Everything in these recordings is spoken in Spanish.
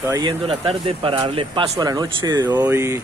Se va yendo la tarde para darle paso a la noche de hoy,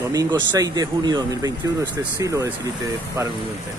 domingo 6 de junio de 2021. Este sí lo es TV para el mundo entero.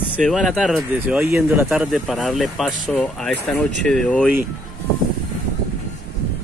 Se va la tarde, se va yendo la tarde para darle paso a esta noche de hoy,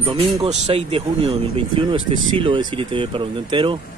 domingo 6 de junio de 2021. Este sí lo es TV para el mundo entero.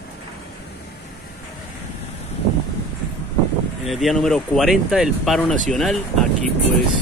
En el día número 40 del paro nacional. Aquí pues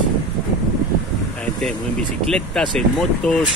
la gente en bicicletas, en motos.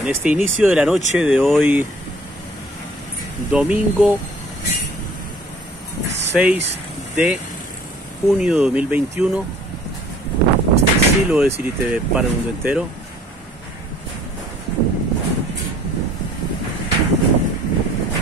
En este inicio de la noche de hoy, domingo 6 de junio de 2021. Sí lo es TV para el mundo entero.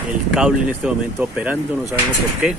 El cable en este momento operando, no sabemos por qué.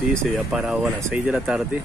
Sí, se había parado a las 6 de la tarde.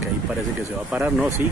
Que ahí parece que se va a parar. No, sigue.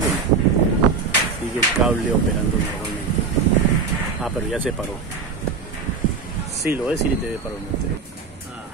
Sigue el cable operando normalmente. Ah, pero ya se paró. Sí, lo es y te paró ah.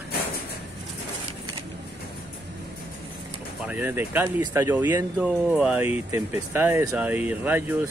Para allá de Cali está lloviendo, hay tempestades, hay rayos.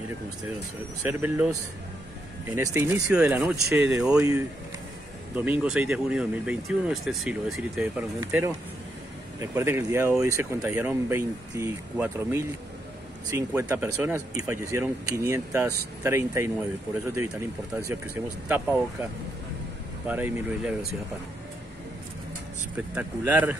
Mire como ustedes observenlos. En este inicio de la noche de hoy, domingo 6 de junio de 2021. Este sí lo es TV para un entero. Recuerden que el día de hoy se contagiaron 24.050 personas y fallecieron 539. Por eso es de vital importancia que usemos tapaboca para disminuir la velocidad para. Espectacular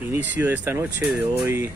inicio de esta noche de hoy,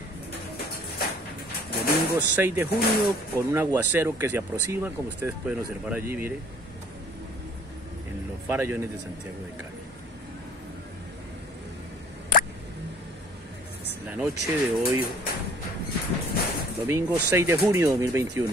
domingo 6 de junio, con un aguacero que se aproxima, como ustedes pueden observar allí, mire farallones de Santiago de Cali. La noche de hoy, domingo 6 de junio de 2021.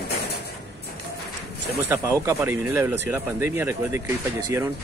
Hacemos tapaboca para disminuir la velocidad de la pandemia. Recuerden que hoy fallecieron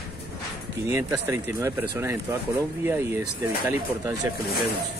539 personas en toda Colombia y es de vital importancia que lo vemos.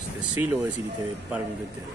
Este sí lo es TV para el mundo entero.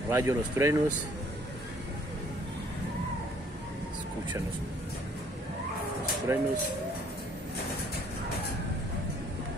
Los rayos, los truenos, escuchan los, frenos.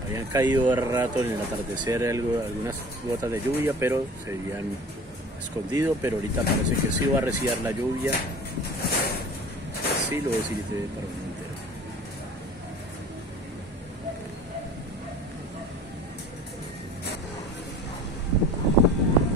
Habían caído de rato en el atardecer algunas gotas de lluvia, pero se habían escondido, pero ahorita parece que sí va a reciar la lluvia. Sí lo es para un entero.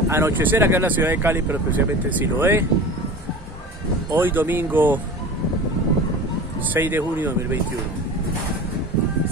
Anochecer acá en la ciudad de Cali, pero especialmente en Siloé. Hoy domingo 6 de junio de 2021.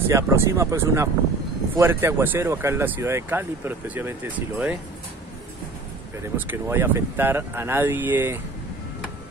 Se aproxima pues una fuerte aguacero acá en la ciudad de Cali, pero especialmente en Siloé. Esperemos que no vaya a afectar a nadie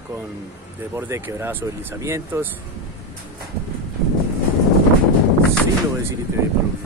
con desborde de quebradas o deslizamientos. Sí lo voy a decir y te para un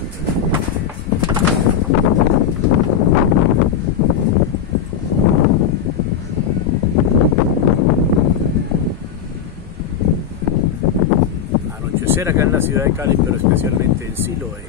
acá en la ciudad de Cali, pero especialmente en Siloé.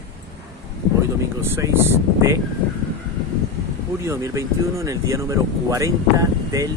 Hoy domingo 6 de junio de 2021, en el día número 40 del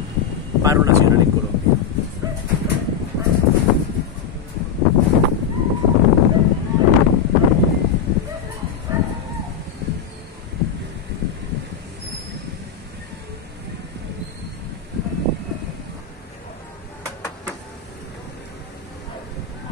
paro nacional en Colombia.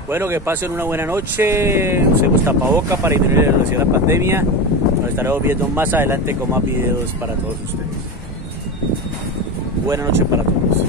Bueno, que pasen una buena noche, usemos tapaboca para disminuir la velocidad de la pandemia. Nos estaremos viendo más adelante con más videos para todos ustedes. Buena noche para todos.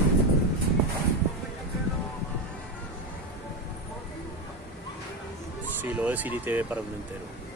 Si lo es TV para un entero.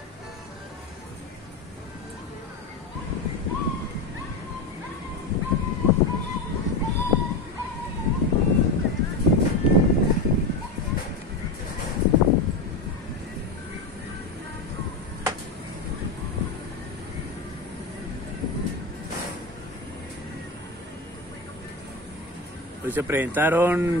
Hoy se presentaron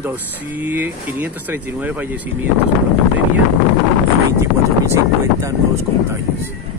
539 fallecimientos por la pandemia y 24.050 nuevos contagios.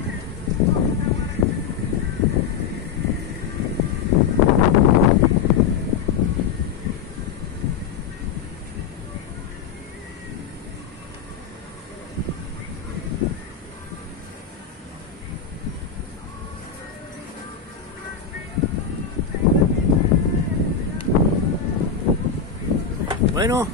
Bueno,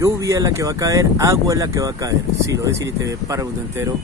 lluvia es la que va a caer, agua es la que va a caer. Si lo es TV para el mundo entero,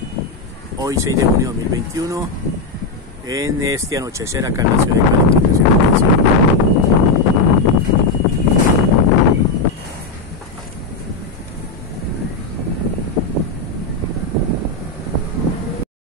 hoy 6 de junio de 2021, en este anochecer acá en la ciudad de Cali.